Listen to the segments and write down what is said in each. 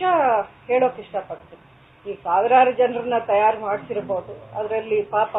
ವಿಷಯ ಹೇಳೋಕ್ ಇಷ್ಟಪಡ್ತೀನಿ. ಈ ಸಾವಿರಾರು ಜನರನ್ನ ತಯಾರು ಮಾಡಿಸಿರ್ಬೋದು. ಅದರಲ್ಲಿ ಪಾಪ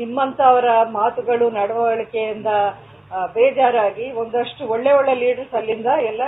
ನಿಮ್ಮಂತವರ ಮಾತುಗಳು, ನಡವಳಿಕೆಯಿಂದ ಬೇಜಾರಾಗಿ ಒಂದಷ್ಟು ಒಳ್ಳೆ ಒಳ್ಳೆ ಲೀಡರ್ಸ್ ಅಲ್ಲಿಂದ ಎಲ್ಲ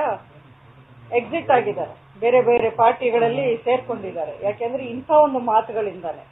ಎಕ್ಸಿಟ್ ಆಗಿದ್ದಾರೆ. ಬೇರೆ ಬೇರೆ ಪಾರ್ಟಿಗಳಲ್ಲಿ ಸೇರ್ಕೊಂಡಿದ್ದಾರೆ. ಯಾಕೆಂದ್ರೆ ಇಂಥ ಒಂದು ಮಾತುಗಳಿಂದಾನೆ,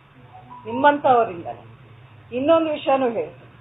ನಿಮ್ಮಂತವರಿಂದಾನೆ. ಇನ್ನೊಂದು ವಿಷಯನೂ ಹೇಳ್ತೀನಿ.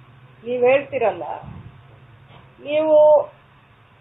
ನೀವ್ ಹೇಳ್ತಿರಲ್ಲ, ನೀವು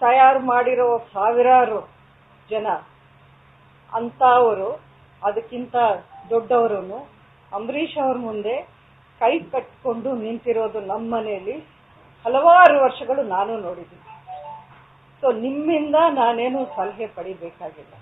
ತಯಾರು ಮಾಡಿರೋ ಸಾವಿರಾರು ಜನ ಅಂತವರು ಅದಕ್ಕಿಂತ ದೊಡ್ಡವರು ಅಂಬರೀಷ್ ಅವ್ರ ಮುಂದೆ ಕೈ ಕಟ್ಕೊಂಡು ನಿಂತಿರೋದು ನಮ್ಮ ಮನೆಯಲ್ಲಿ ಹಲವಾರು ವರ್ಷಗಳು ನಾನು ನೋಡಿದ್ದೀನಿ. ಸೊ ನಿಮ್ಮಿಂದ ನಾನೇನು ಸಲಹೆ ಪಡಿಬೇಕಾಗಿಲ್ಲ.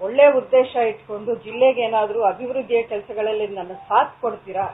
ಒಳ್ಳೆ ಉದ್ದೇಶ ಇಟ್ಕೊಂಡು ಜಿಲ್ಲೆಗೆ ಏನಾದರೂ ಅಭಿವೃದ್ಧಿಯ ಕೆಲಸಗಳಲ್ಲಿ ನನ್ನ ಸಾಥ್ ಕೊಡ್ತೀರಾ?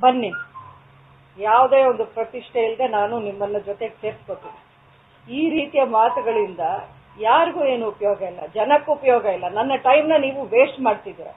ಬನ್ನಿ. ಯಾವುದೇ ಒಂದು ಪ್ರತಿಷ್ಠೆ ಇಲ್ಲದೆ ನಾನು ನಿಮ್ಮನ್ನ ಜೊತೆಗೆ ಸೇರ್ಸ್ಕೊತೀನಿ. ಈ ರೀತಿಯ ಮಾತುಗಳಿಂದ ಯಾರಿಗೂ ಏನು ಉಪಯೋಗ ಇಲ್ಲ, ಜನಕ್ಕೆ ಉಪಯೋಗ ಇಲ್ಲ. ನನ್ನ ಟೈಮ್ನ ನೀವು ವೇಸ್ಟ್ ಮಾಡ್ತಿದ್ದೀರ.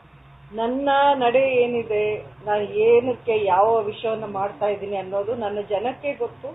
ನನ್ನ ನಡೆ ಏನಿದೆ, ನಾನು ಏನಕ್ಕೆ ಯಾವ ವಿಷಯವನ್ನು ಮಾಡ್ತಾ ಇದ್ದೀನಿ ಅನ್ನೋದು ನನ್ನ ಜನಕ್ಕೆ ಗೊತ್ತು.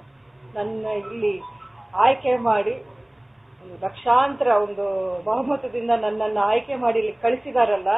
ನನ್ನ ಇಲ್ಲಿ ಆಯ್ಕೆ ಮಾಡಿ, ಲಕ್ಷಾಂತರ ಒಂದು ಬಹುಮತದಿಂದ ನನ್ನನ್ನು ಆಯ್ಕೆ ಮಾಡಿ ಇಲ್ಲಿ ಕಳಿಸಿದಾರಲ್ಲ,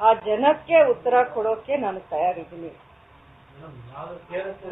ಆ ಜನಕ್ಕೆ ಉತ್ತರ ಕೊಡೋಕೆ ನಾನು ತಯಾರಿದ್ದೀನಿ.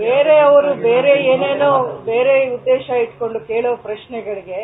ಬೇರೆಯವರು ಬೇರೆ ಏನೇನೋ, ಬೇರೆ ಉದ್ದೇಶ ಇಟ್ಕೊಂಡು ಕೇಳೋ ಪ್ರಶ್ನೆಗಳಿಗೆ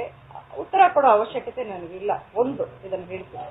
ಉತ್ತರ ಕೊಡೋ ಅವಶ್ಯಕತೆ ನನಗಿಲ್ಲ. ಒಂದು, ಇದನ್ನು ಹೇಳ್ತೀನಿ.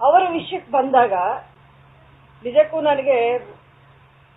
ಅವರ ವಿಷಯಕ್ಕೆ ಬಂದಾಗ ನಿಜಕ್ಕೂ ನನಗೆ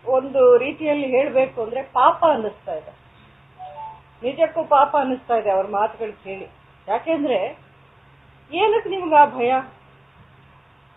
ಒಂದು ರೀತಿಯಲ್ಲಿ ಹೇಳಬೇಕು ಅಂದ್ರೆ ಪಾಪ ಅನ್ನಿಸ್ತಾ ಇದೆ. ನಿಜಕ್ಕೂ ಪಾಪ ಅನ್ನಿಸ್ತಾ ಇದೆ ಅವ್ರ ಮಾತುಗಳು ಕೇಳಿ. ಯಾಕೆಂದ್ರೆ ಏನಕ್ಕೆ ನಿಮ್ಗೆ ಆ ಭಯ?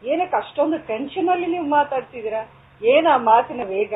ಏನಕ್ಕೆ ಅಷ್ಟೊಂದು ಟೆನ್ಷನ್ ಅಲ್ಲಿ ನೀವು ಮಾತಾಡ್ತಿದ್ದೀರಾ? ಏನ ಆ ಮಾತಿನ ವೇಗ?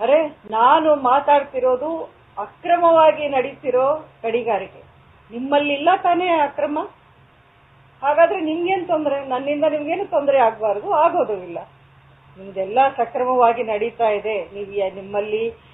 ಅರೆ, ನಾನು ಮಾತಾಡ್ತಿರೋದು ಅಕ್ರಮವಾಗಿ ನಡೀತಿರೋ ಗಡಿಗಾರಿಕೆ. ನಿಮ್ಮಲ್ಲಿಲ್ಲ ತಾನೇ ಅಕ್ರಮ? ಹಾಗಾದ್ರೆ ನಿಮ್ಗೇನು ತೊಂದರೆ? ನನ್ನಿಂದ ನಿಮ್ಗೇನು ತೊಂದರೆ ಆಗಬಾರ್ದು? ಆಗೋದು ಇಲ್ಲ. ನಿಮ್ದೆಲ್ಲ ಸಕ್ರಮವಾಗಿ ನಡೀತಾ ಇದೆ. ನೀವು ನಿಮ್ಮಲ್ಲಿ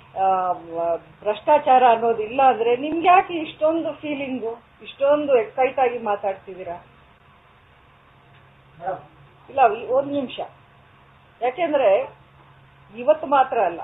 ಭ್ರಷ್ಟಾಚಾರ ಅನ್ನೋದು ಇಲ್ಲ ಅಂದ್ರೆ ನಿಮ್ಗೆ ಯಾಕೆ ಇಷ್ಟೊಂದು ಫೀಲಿಂಗು ಇಷ್ಟೊಂದು ಎಕ್ಸೈಟ್ ಆಗಿ ಮಾತಾಡ್ತಿದ್ದೀರಾ? ಇಲ್ಲ ಒಂದ್ ನಿಮಿಷ. ಯಾಕೆಂದ್ರೆ, ಇವತ್ತು ಮಾತ್ರ ಅಲ್ಲ.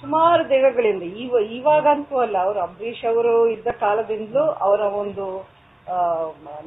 ಸುಮಾರು ದಿನಗಳಿಂದ ಇವ, ಇವಾಗಂತೂ ಅಲ್ಲ, ಅವರು ಅಂಬರೀಷ್ ಅವರು ಇದ್ದ ಕಾಲದಿಂದಲೂ ಅವರ ಒಂದು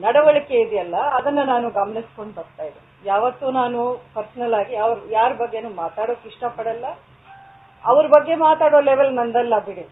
ನಡವಳಿಕೆ ಇದೆಯಲ್ಲ, ಅದನ್ನ ನಾನು ಗಮನಿಸ್ಕೊಂಡು ಬರ್ತಾ ಇದ್ದೆ ಯಾವತ್ತೂ ನಾನು ಪರ್ಸನಲ್ ಆಗಿ ಅವ್ರ, ಯಾರ ಬಗ್ಗೆನೂ ಮಾತಾಡೋಕೆ ಇಷ್ಟಪಡಲ್ಲ. ಅವ್ರ ಬಗ್ಗೆ ಮಾತಾಡೋ ಲೆವೆಲ್ ನಂದಲ್ಲ ಬಿಡಿ.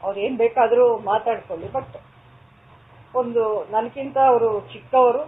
ಅವ್ರು ಏನ್ ಬೇಕಾದರೂ ಮಾತಾಡ್ಕೊಳ್ಳಿ. ಬಟ್ ಒಂದು ನನಗಿಂತ ಅವರು ಚಿಕ್ಕವರು,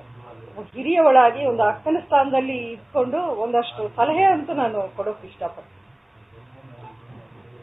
ಹಿರಿಯವಳಾಗಿ ಒಂದು ಅಕ್ಕನ ಸ್ಥಾನದಲ್ಲಿ ಇದ್ಕೊಂಡು ಒಂದಷ್ಟು ಸಲಹೆ ಅಂತೂ ನಾನು ಕೊಡೋಕೆ ಇಷ್ಟಪಡ್ತೀನಿ.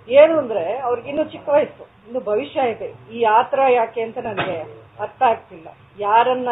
ಏನು ಅಂದ್ರೆ ಅವ್ರಿಗಿನ್ನೂ ಚಿಕ್ಕ ವಯಸ್ಸು, ಇನ್ನು ಭವಿಷ್ಯ ಇದೆ. ಈ ಯಾತ್ರ ಯಾಕೆ ಅಂತ ನನಗೆ ಅರ್ಥ ಆಗ್ತಿಲ್ಲ. ಯಾರನ್ನ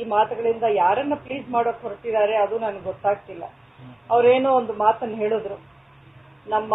ಈ ಮಾತುಗಳಿಂದ ಯಾರನ್ನ ಪ್ಲೀಸ್ ಮಾಡೋಕ್ ಹೊರಟಿದ್ದಾರೆ ಅದು ನನಗೆ ಗೊತ್ತಾಗ್ತಿಲ್ಲ. ಅವ್ರೇನೋ ಒಂದು ಮಾತನ್ನ ಹೇಳಿದ್ರು. ನಮ್ಮ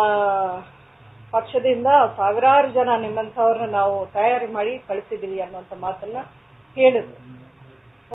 ಪಕ್ಷದಿಂದ ಸಾವಿರಾರು ಜನ ನಿಮ್ಮಂಥವ್ರನ್ನ ನಾವು ತಯಾರಿ ಮಾಡಿ ಕಳಿಸಿದೀವಿ ಅನ್ನುವಂಥ ಮಾತನ್ನ ಹೇಳಿದ್ರು.